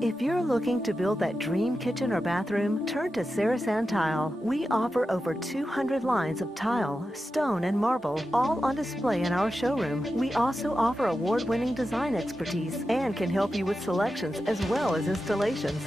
If you're looking to build that dream kitchen or bathroom, turn to Sarisand Tile. We offer over 200 lines of tile, stone, and marble, all on display in our showroom. We also offer award-winning design expertise and can help you with selections as well as installations.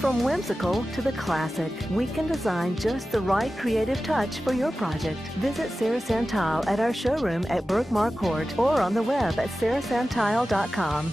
From whimsical to the classic, we can design just the right creative touch for your project. Visit Sarisandtile at our showroom at Berkmar Court or on the web at sarisandtile.com.